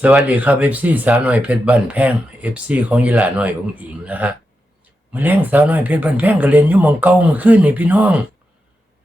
สวัสดีครับเอฟซีสาวน้อยเพชรบ้านแพงเอฟซีของยีหลาน้อยองอิงนะฮะมาแรงสาวน้อยเพชรบ้านแพงก็เล่นยู่มองเก่ามื่อคืนนี่พี่น้อง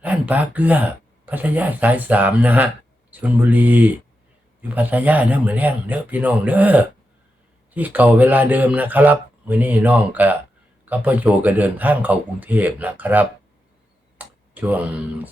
ร้านปลาเกลือ พัทยาสายสามนะฮะชลบุรี อยู่พัทยาเด้อมือนแรงเด้อพี่น้องเด้อที่เก่าเวลาเดิมนะครับมื้อนี้น้องก็กับพ่อโจก็เดินทางเข้ากรุงเทพนะครับ ช่วง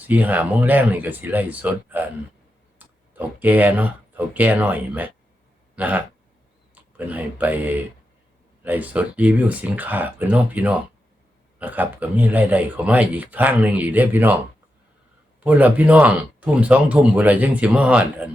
สี่หามงแรกนี่ก็สิไล่สดอันเฒ่าแก่เนาะเฒ่าแก่น้อยไหม นะฮะเพื่อนให้ไปไล่สดรีวิวสินค้าเพื่อนน้องพี่น้องนะครับ ก็มีรายได้เข้ามาอีกทางหนึ่งอีกเด้พี่น้องพวกเราพี่น้อง ทุ่มสองทุ่มพวกเราจังสิมาฮอดอัน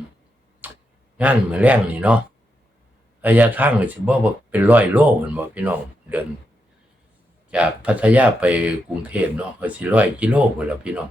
งานมื้อแรงนี่เนาะระยะทางก็สิบ่ว่าเป็นร้อยโลเหมือนบ่พี่น้อง เดิน จากพัทยาไปกรุงเทพเนาะก็สิร้อยกิโลพุ่นล่ะพี่น้อง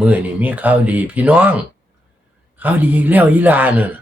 มือนี้มีข่าวดีพี่น้องข่าวดีอีกแล้วอีหลาน่ะ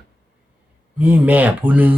มีแม่ผู้หนึ่ง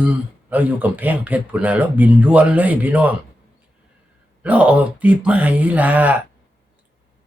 เราอยู่กับแพงเพชรผู้นั้นเราบินด่วนเลยพี่น้อง เราเอาทิปมาให้ลา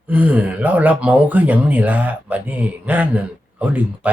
เออเรารับเหมาคืออย่างนี่ละบัดนี้งานนั่นเขาดึงไป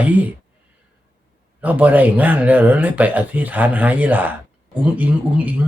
เราบ่ได้งานแล้วเราเลยไปอธิษฐานหาอีหลาอุ้งอิง อุ้งอิง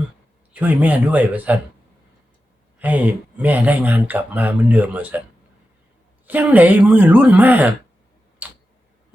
ช่วยแม่ด้วยว่าสันให้แม่ได้งานกลับมาเหมือนเดิมว่าสันจังไดมือรุ่นมาก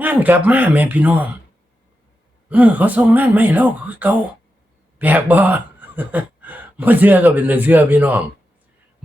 งานกลับมาแม่พี่น้อง เออเขาส่งงานมาให้เราคือเก่าแปลกบ่บ่เชื่อก็เป็นแต่เชื่อพี่น้อง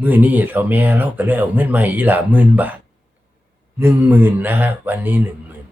มื้อนี้เฒ่าแม่เราก็เลยเอาเงินให้อีหลาหมื่นบาท10,000นนะฮะ วันนี้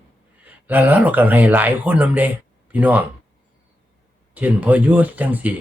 10,000แล้วแล้วเราก็ให้หลายคนนำเด้พี่น้อง เช่นพ่อยุทธจังสี่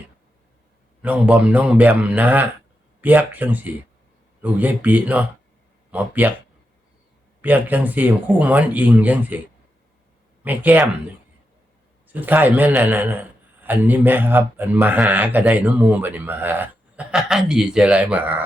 น้องบอมน้องแบมนะฮะเปียกจังสี่ลูกยายปีเนาะหมอเปียก เปียกจังสี่คู่หมอนอิงจังสี่แม่แก้ม สุดท้ายแม่นอันนั้นน่ะอันนี้แม่ครับ อันมหาก็ได้น้องมูบัดนี้มหา ดีใจไรมหา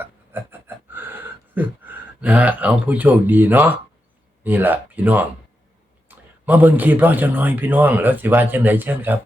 นะฮะเอาผู้โชคดีเนาะนี่แหละพี่น้อง มาเบิ่งคลิปเราจังหน่อยพี่น้อง แล้วสิว่าจังไดเช่นครับ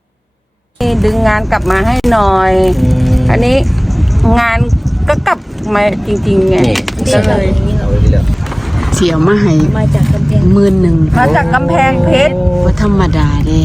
ดึงงานกลับมาให้หน่อย อันนี้งานก็กลับมาจริงๆไงนี่ก็เลยเสียวมาให้มาจากกำแพงหมื่นหนึ่งมาจากกำแพงเพชรว่าธรรมดาเด้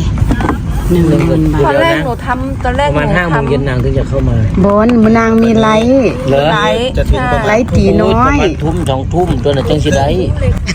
หนึ่งหมื่นบาตอนทแรกหนูทำตอนแรกประหมาณนูห้าโมงเย็นทำ นางถึงจะเข้ามาบอนมนางมีไลท์เหรอไลฟ์จะถึงประมาณไลท์ตีน้อย ประมาณทุ่มสองทุ่มตัวน่ะจังสิได้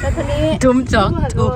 แล้วทีนี้ทุ่มสองทุ่ม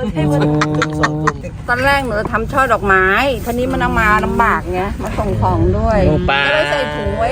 ตอนแรกหนูทำช่อดอกไม้ทีนี้มันเอามาลำบากไงมาส่งของด้วยโอ้ปลาก็เลยใส่ถุงไว้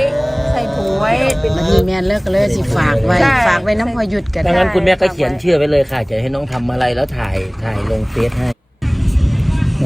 ใส่ถุงไว้วันนี้แม่เลิกก็เลยสิฝากไว้ใช่ฝากไว้น้ำพอหยุดกันดังนั้นคุณแม่ก็เขียนชื่อไว้เลยค่ะ จะให้น้องทำอะไรแล้วถ่ายถ่ายลงเฟซให้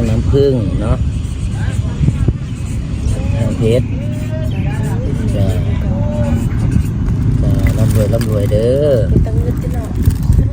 น้ำผึ้งเนาะน้ำ เพชรจ้าจ้าร่ำรวยร่ำรวยเด้อตั้งเงินจะเนาะ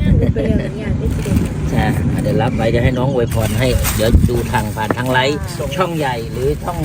งานเป็นเรื่องอย่างที่สุดจ้าเดี๋ยวรับไว้จะให้น้องอวยพรให้ เดี๋ยวดูทางผ่านทางไลฟ์ช่องใหญ่หรือช่อง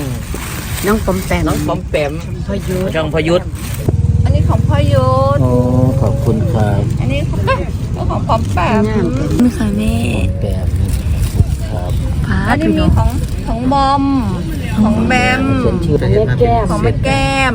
น้องปอมแปมน้องปอมแปมพอหยุดช่องพยุทธอันนี้ของพ่อยุทธโอ้ขอบคุณครับอันนี้ของก็ของปอมแปมงามกันนี่ค่ะแม่แปมครับพาอันนี้พี่มีน้องของของบอม ของแบมเขียนชื่อแม่แก้มของแม่แก้ม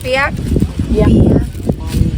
เปียก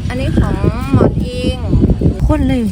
อันนี้ของหมอนอิง คนเลย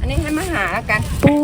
อันนี้ให้มาหาแล้วกันโอ้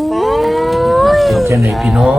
ยเราจะไหนพี่น้อ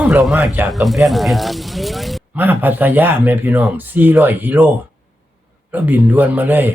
ง เรามาจากกำแพงเพชรมาพัทยาแม่พี่น้อง400กิโลแล้วบินด่วนมาเลย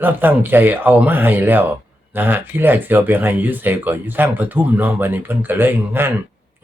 เราตั้งใจเอามาให้แล้วนะฮะที่แรกเสียวไปให้อยุเสก่อนอยู่ทางปทุมเนาะวันนี้เพิ่นก็เลยงาน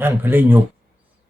งานเพิ่นเลยยุบ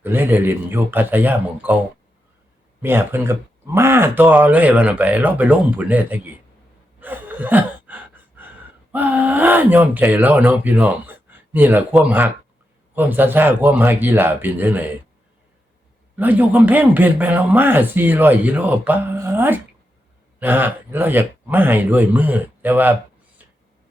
ก็เลยได้เรียนอยู่พัทยาหมองเก่าแม่เพิ่นก็มาต่อเลยวันนั้นไป เราไปลงผุนได้ตะกี้ว้ายอมใจเราเนาะพี่น้อง นี่แหละความหัก ความซาซาความหักกีฬาเป็นจังไดเราอยู่กำแพงเพชรไปเรามา400กิโลปาดนะฮะเราอยากมาให้ด้วยมือ แต่ว่า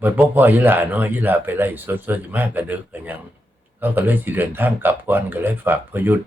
บ่บ่พอยีหลาเนาะยีหลาไปไล่สดๆมากก็ดึกก็หยัง เราก็เลยสิเดินทางกลับก่อนก็เลยฝากพยุทธ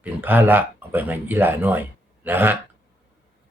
เป็นภาระเอาไปให้ยีหลาหน่อย นะฮะ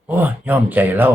โอ้ยยอมใจเรา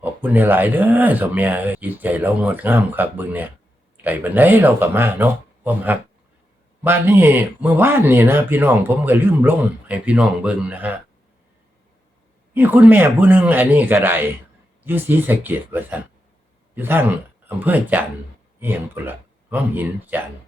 ขอบคุณในหลายเด้อสมเมียจิตใจเรางดงามครับบิ่งเนี่ยไก่บันไดเราก็มาเนาะความหักบ้านนี้เมื่อวานนี่นะพี่น้องผมก็ลืมลงให้พี่น้องเบิ่งนะฮะมีคุณแม่ผู้หนึงอันนี้ก็ได้ยู่ศรีสะเกษว่าซั่นอยู่ทางอำเภอจันทน์อีหยังพุ่นล่ะวังหินจันทน์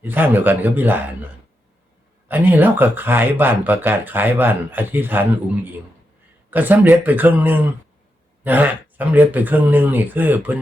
ที่ทางเดียวกันกับพี่หลานนะอันนี้เราก็ขายบ้านประกาศขายบ้านอธิษฐานอุ้งอิง ก็สำเร็จไปครึ่งหนึ่งนะฮะสำเร็จไปครึ่งหนึ่งนี่คือเพิ่น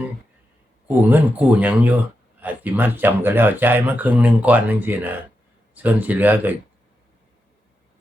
กู้เงินกู้ยังอยู่อาจสิมัดจำก็แล้วจ่ายมาครึ่งหนึ่งก่อนจังซี่นะส่วนที่เหลือก็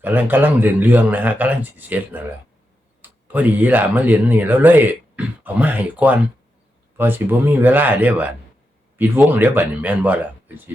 กำลังกำลังเดินเรื่องนะฮะกำลังสิเสร็จนั่นแหละพอดีล่ะมาเรียนนี่แล้วเลยเอามาให้ก่อนพอสิบ่มีเวลาเด้บัดปิดวงเด้บัดนี่แม่นบ่ล่ะก็สิ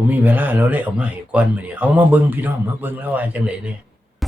บ่มีเวลาแล้วเลยเอามาให้ก่อนมื้อนี้เอามาเบิ่งพี่น้องมาเบิ่งแล้วว่าจังไดเนี่ย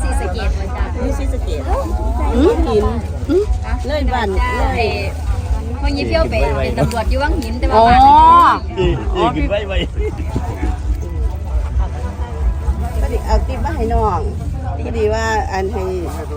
ซีสะเกตมันจ้ะนี่สิสเกตกินเลยบ้านจ้าไอ้พอยี่เที่ยวไปเป็นตำรวจอยู่วังหินแต่ว่าอ๋อบ้านอ๋อพี่พอดีเอาติ๊บมาให้น้อง พอดีว่าอันให้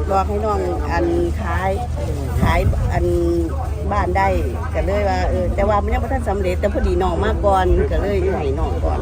บอกให้น้องอันขายขายอันบ้านได้ก็เลยว่าเออแต่ว่ามันยังไม่ทันสำเร็จแต่พอดีน้องมาก่อนก็เลยให้น้องก่อน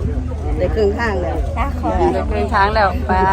ได้ครึ่งข้างแล้วจ้าขอได้ครึ่งทางแล้วป้า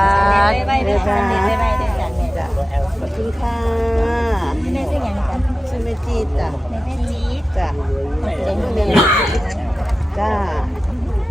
ไปไปด้วยจ้าไปไปด้วยจ้าจ้ะขอบคุณค่ะแม่เป็นอย่างจ้ะชื่อแม่จีดจ้ะ แม่เป็นจี๊ด จ้ะ เจ๋งเลย จ้า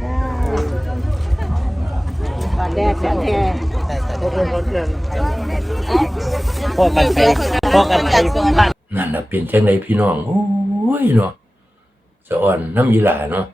จ้าบ้านแรกกันแท้ พ่อกันไปพ่อกันไปบ้านนั่นน่ะเป็นจังไดพี่น้องโอ้ยเนาะสะอ่อนน้ำอีหลาเนาะ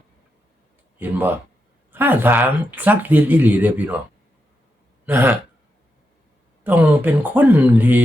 เห็นบ่ข้าถามสักทีอีหลีเด้อพี่น้องนะฮะต้องเป็นคนที่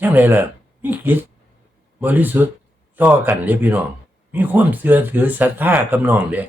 จังไดล่ะมีจิตบริสุทธิ์ต่อกันเด้อพี่น้อง มีความเชื่อถือศรัทธากับน้องเด้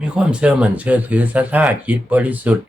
มีความเชื่อมันเชื่อถือศรัทธาจิตบริสุทธิ์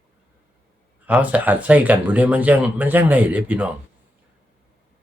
เขาสะอาดใส่กันบ่ได้มันจังมันจังได้เด้อพี่น้อง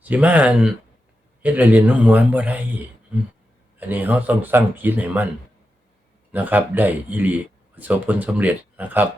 สิมาอันเฮ็ดให้เรียนน้ำมวนบ่ได้อยอันนี้เราต้องสร้างคิดให้มันนะครับ ได้อีหลีประสบผลสำเร็จนะครับ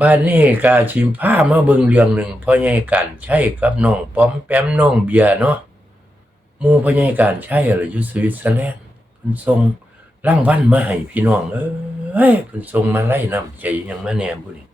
บ้านนี้กาชิมผ้ามาเบิงเรื่องหนึ่งพ่อใหญ่การใช้กับน้องป้อมแปมน้องเบียร์เนาะมูพ่อใหญ่การใช้อะไรอยู่สวิตเซอร์แลนด์เพิ่นส่งร่างวัลมาให้พี่น้องเอ้ยเพิ่นส่งมาไล่นำใจยังมาแหน่บุนี่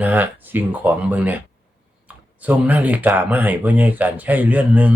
นะฮะสิ่งของเบิ่งเนี่ยส่งนาฬิกามาให้พ่อใหญ่การใช้เลื่อนหนึ่ง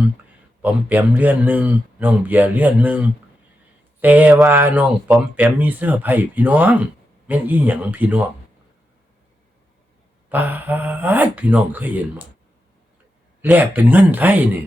ปอมแปมเลื่อนหนึ่งน้องเบียร์เลื่อนหนึ่งแต่ว่าน้องปอมแปมมีเสื้อไผ่พี่น้องแม่นอีหยังพี่น้องป้าดพี่น้องเคยเห็นมั้แลกเป็นเงินไทยนี่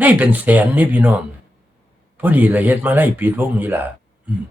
ได้เป็นแสนนี่พี่น้องพอดีละเฮ็ดมาไล่ปิดวงนี่ล่ะ อืม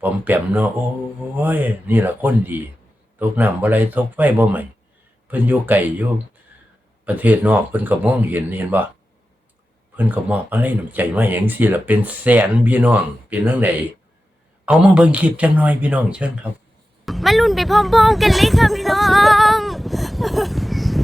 ปอมแปมเนาะโอ้ย นี่ล่ะคนดี ตกน้ำบ่ไหลตกไฟบ่ไหม้เพิ่นอยู่ไกลอยู่ประเทศนอกเพิ่นก็มองเห็นเห็นบ่เพิ่นก็มอบอะไรน้ำใจมาอย่างซี่ล่ะเป็นแสนพี่น้องเป็นจังไดเอามาเบิ่งคลิปจังหน่อยพี่น้องเชิญครับมาลุ้นไปพร้อมๆกันเลยค่ะพี่น้อง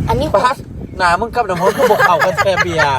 อันนี้ปัดหนามึงกับน้ำมันก็บอกเข่ากันแค่เบียร์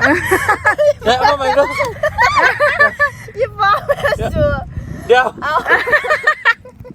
แล้วทำไมก็ยิบบ้าจูเดี๋ยว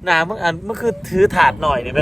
หนามึงอันมันคือถือถาดหน่อยนี่ไหม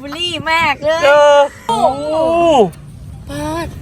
บุลี่มากเลยเออโอ้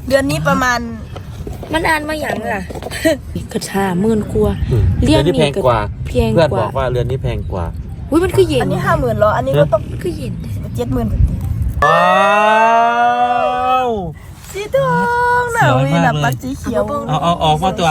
เดือนนี้ประมาณ มันอ่านมาอย่างล่ะกระชาหมื่นกว่าเรีเรืยอนนนี้แพงกว่าแพงเพื่อนกบว่าอกว่าเรือนนี้แพงกว่าอุ้ยมันคือเย็นอันนี้ห้าหมื่นเหรอ อันนี้ก็ต้องคือเย็นเจ็ดหมื่นว้าวสีทองหนาวีนะปัดสีเขียวเอาเอาออกมาตัว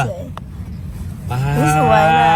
สวยนะ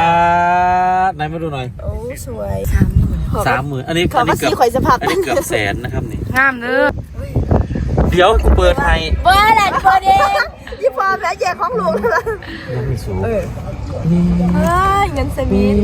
ไหนมาดูหน่อยโอ้สวยสามหมื่นอันนี้ขออันมานี้สีเกือบข่อยสะพักอันนี้เกือบแสนนะครับนี่ งามเด้อเดี๋ยวกูเปิดให้เบอร์แหละเบอร์เดงยี่พอแพ้แย่ของหลวงเลยยังไม่สูงเฮ้ยเงินสมิธ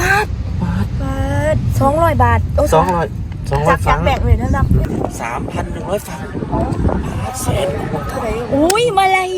ปาดปาดสองร้อยบาทโสองร้อยสองร้อจายกฟัจากงแบกเลยนะนับสามพันหนึ่งร้อยฟังแสนอุ้ยมาเลย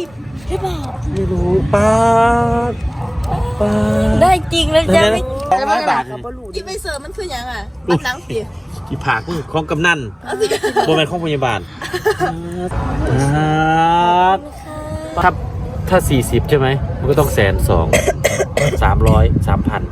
ใช่เปล่าไม่รู้ป้าดป้าด ได้จริงแล้วจะไม่สองร้อยบาทที่ไปเสิร์ฟมันคือยังอะมันหนังผีอีผากมึงของกำนันบนเป็นของพยาบาลถ้าถ้าสี่สิบใช่ไหม มันก็ต้องแสนสองสามร้อยสามพัน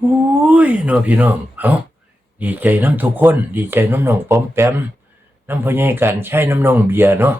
โอ้ยเนาะพี่น้อง เอาดีใจน้ำทุกคน ดีใจน้ำน้องป้อมแปม น้ำพ่อใหญ่การใช้น้ำน้องเบียร์เนาะ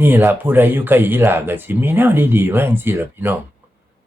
นี่ล่ะผู้ใดอยู่ใกล้อีหลาก็สิมีแนวดีๆมาจังซี่ล่ะพี่น้อง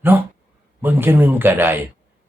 เนาะเบิ่งจังหนึงก็ได้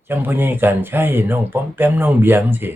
จังพ่อใหญ่การใช้น้องป้อมแปมน้องเบียงซี่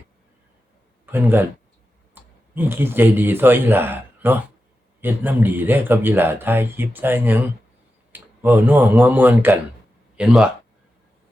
เพิ่นก็มีคิดใจดีต่ออีหลาเนาะเฮ็ดน้ำดีได้กับอีหลาถ่ายคลิปใส่หยังเว้านัวหัวมวนกัน เห็นบ่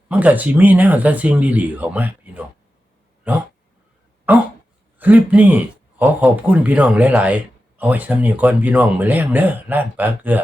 มันก็สิมีแนวแต่สิ่งดีๆเข้ามาพี่น้องเนาะเอ้าคลิปนี้ขอขอบคุณพี่น้องหลายๆ เอาไว้สำนีก่อนพี่น้องมือแรงเด้อร้านปลาเกลือ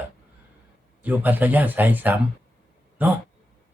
อยู่พัทยาสายซ้ำ เนาะ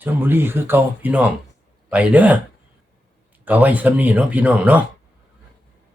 ชลบุรีคือเก่าพี่น้อง ไปเด้อก็ไว้ซ้ำนีเนาะพี่น้องเนาะ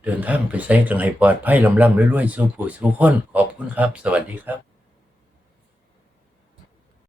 เดินทางไปใช้กันให้ปลอดภัยลำล่ำรวยๆ สู่ผู้สู่คน ขอบคุณครับ สวัสดีครับ